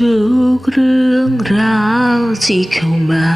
ทุกเรื่องราวที่เข้ามา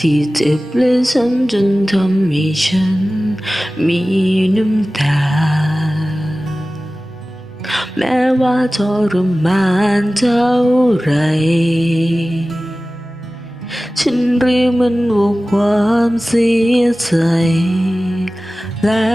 ที่เจ็บและช้ำจนทำให้ฉัน มีน้ำตา แม้ว่าทรมานเท่าไร ฉันรียกมันว่าความเสียใจ และ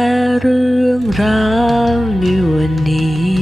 เรื่องราวในวันนี้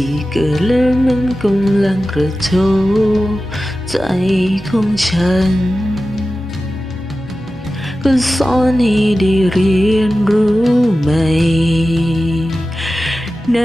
ที่เกิดแล้วมันกำลังกระทบใจของฉัน ก็สอนให้ได้เรียนรู้ไหม่ ใน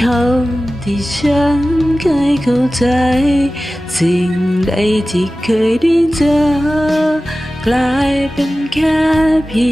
คำที่ฉันเคยเข้าใจ สิ่งใดที่เคยได้เจอ กลายเป็นแค่เพี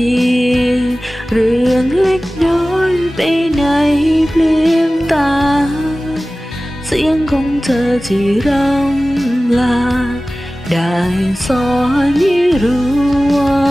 ยงเรื่องเล็กน้อย ของเธอที่รำลา ได้สอนให้รู้ว่า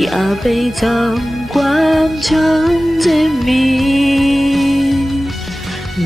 อย่าไปจำความช้ำที่มี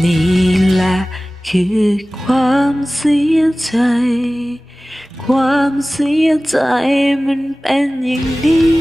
นี่แหละคือความเสียใจ ความเสียใจมันเป็นอย่างนี้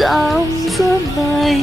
จำสมัย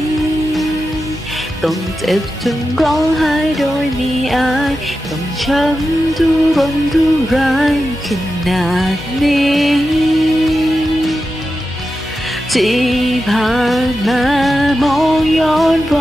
ต้องเจ็บจนร้องไห้โดยมีอายต้องช้ำทุรนทุรายขนาดนี้ ที่ผ่านมามองย้อนไป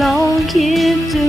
ลองคิดดู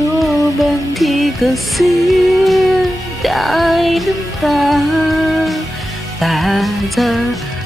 บางทีก็เสียได้น้ำตา แต่เธอ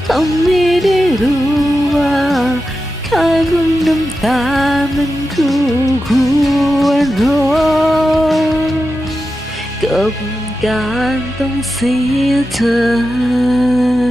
ทำให้ได้รู้ว่าค่าของน้ำตา รรอกับการต้องเสียเธอ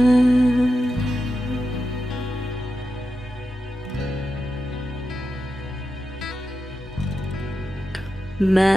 แม้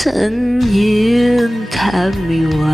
ฉันยืนแทบไม่ไหว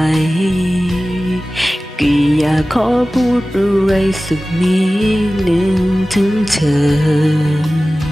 ก็อยากขอพูดอะไรสักนิดหนึ่งถึงเธอ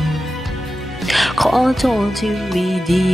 ขอโทษที่ไม่ดี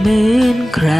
เหมือนใคร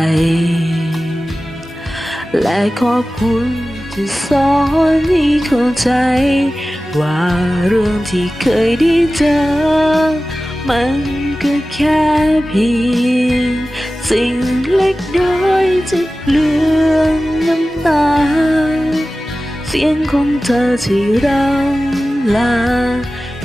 และขอบคุณที่สอนให้เข้าใจ ว่าเรื่องที่เคยได้เจอ มันก็แค่เพียงสิ่งเล็กน้อยที่เลือนน้ำตา เสียงของเธอที่รำลา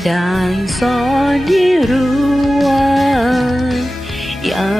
ได้สอนให้รู้ว่า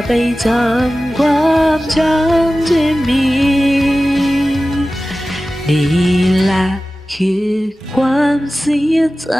ไปจำความจำที่มี นี่แหละคือความเสียใจ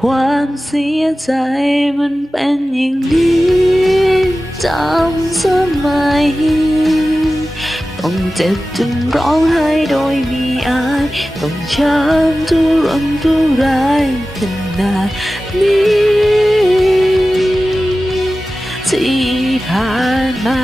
ความเสียใจมันเป็นอย่างนี้จำสมัย ต้องเจ็บจนร้องไห้โดยมีอาย ต้องช้ำทุรนทุรายขนาดนี้ ที่ผ่านมา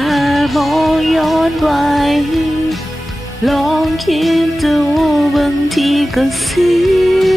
มองย้อนไว้ ลองคิดดูบางทีก็เสีย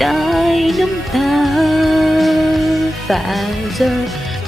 ได้น้ำตา แต่จะ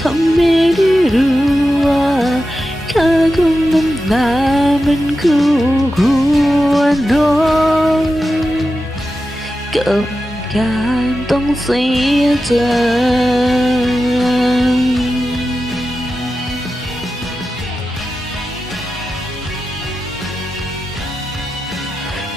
ทำให้ได้รู้ว่าค่าของน้ำตามันคู่ควรรอกับการต้องเสียใจ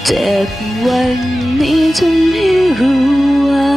เจ็บวันนี้ทนให้รู้ว่า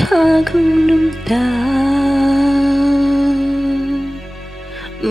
ค่าของน้ำตา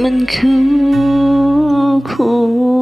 มันคือคู่